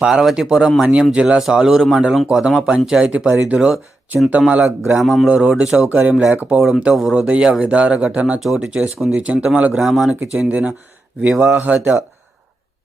పార్వతీపురం మన్యం జిల్లా సాలూరు మండలం కొదమ పంచాయతీ పరిధిలో చింతమల గ్రామంలో రోడ్డు సౌకర్యం లేకపోవడంతో హృదయ విదార ఘటన చోటు చేసుకుంది. చింతమల గ్రామానికి చెందిన వివాహిత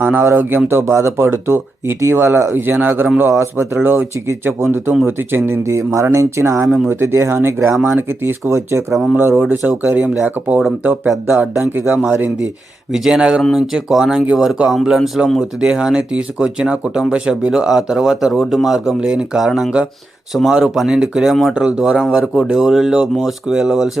అనారోగ్యంతో బాధపడుతూ ఇటీవల విజయనగరంలో ఆసుపత్రిలో చికిత్స పొందుతూ మృతి చెందింది. మరణించిన ఆమె మృతదేహాన్ని గ్రామానికి తీసుకువచ్చే క్రమంలో రోడ్డు సౌకర్యం లేకపోవడంతో పెద్ద అడ్డంకిగా మారింది. విజయనగరం నుంచి కోనంగి వరకు అంబులెన్స్లో మృతదేహాన్ని తీసుకొచ్చిన కుటుంబ సభ్యులు ఆ తర్వాత రోడ్డు మార్గం లేని కారణంగా సుమారు పన్నెండు కిలోమీటర్ల దూరం వరకు డోలుల్లో మోసుకు వెళ్ళవలసి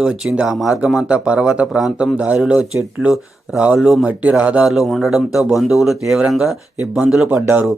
వచ్చింది. ఆ మార్గమంతా పర్వత ప్రాంతం దారిలో చెట్లు రాళ్ళు మట్టి రహదారులు ఉండడంతో బంధువులు తీవ్రంగా ఇబ్బందులు పడ్డారు.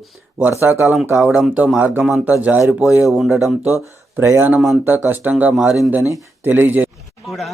వర్షాకాలం కావడంతో మార్గమంతా జారిపోయే ఉండడంతో ప్రయాణం అంతా కష్టంగా మారిందని తెలియజే కూడా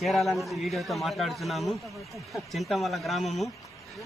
చేరాలని వీడియోతో మాట్లాడుతున్నాము. చింతమల గ్రామము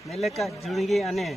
నెల్లెక్క జుణిగి అనే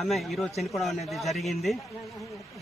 ఆమె ఈరోజు చనిపోవడం అనేది జరిగింది.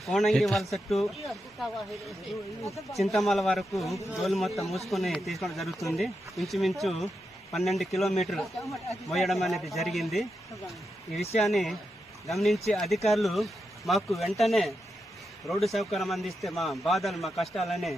కోణంగి వలసట్టు చింతమల వరకు డోలు మొత్తం మూసుకొని తీసుకోవడం జరుగుతుంది. ఇంచుమించు పన్నెండు కిలోమీటర్లు మోయడం అనేది జరిగింది. ఈ విషయాన్ని గమనించి అధికారులు మాకు వెంటనే రోడ్డు సౌకర్యం అందిస్తే మా బాధలు మా కష్టాలని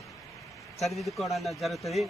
సరిదిద్దుకోవడం జరుగుతుంది.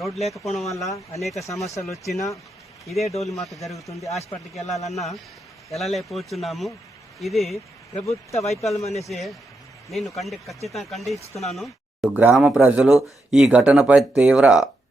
రోడ్డు లేకపోవడం వల్ల అనేక సమస్యలు వచ్చినా ఇదే డోలు మాకు జరుగుతుంది. హాస్పిటల్కి వెళ్ళాలన్నా వెళ్ళలేకపోతున్నాము. ఇది ప్రభుత్వ వైఫల్యం అనేసి నేను ఖండి ఖచ్చితంగా ఖండిస్తున్నాను. గ్రామ ప్రజలు ఈ ఘటనపై తీవ్ర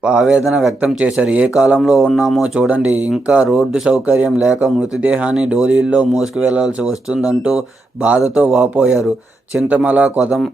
ఆవేదన వ్యక్తం చేశారు. ఏ కాలంలో ఉన్నామో చూడండి. ఇంకా రోడ్డు సౌకర్యం లేక మృతదేహాన్ని డోలీల్లో మోసుకు వెళ్ళాల్సి వస్తుందంటూ బాధతో వాపోయారు. చింతమల కొదం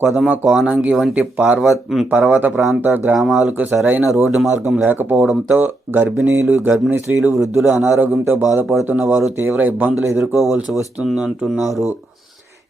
కొదమ కోనంగి వంటి పార్వ పర్వత ప్రాంత గ్రామాలకు సరైన రోడ్డు మార్గం లేకపోవడంతో గర్భిణీలు గర్భిణీ స్త్రీలు వృద్ధులు అనారోగ్యంతో బాధపడుతున్న వారు తీవ్ర ఇబ్బందులు ఎదుర్కోవాల్సి వస్తుందంటున్నారు.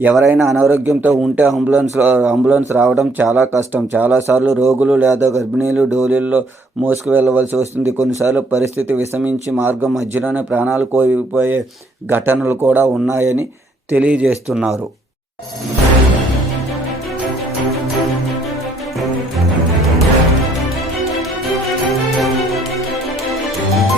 ఎవరైనా అనారోగ్యంతో ఉంటే అంబులెన్స్ అంబులెన్స్ రావడం చాలా కష్టం. చాలాసార్లు రోగులు లేదా గర్భిణీలు డోలీల్లో మోసుకు వెళ్ళవలసి వస్తుంది. కొన్నిసార్లు పరిస్థితి విషమించి మార్గం మధ్యలోనే ప్రాణాలు కోల్పోయే ఘటనలు కూడా ఉన్నాయని తెలియజేస్తున్నారు.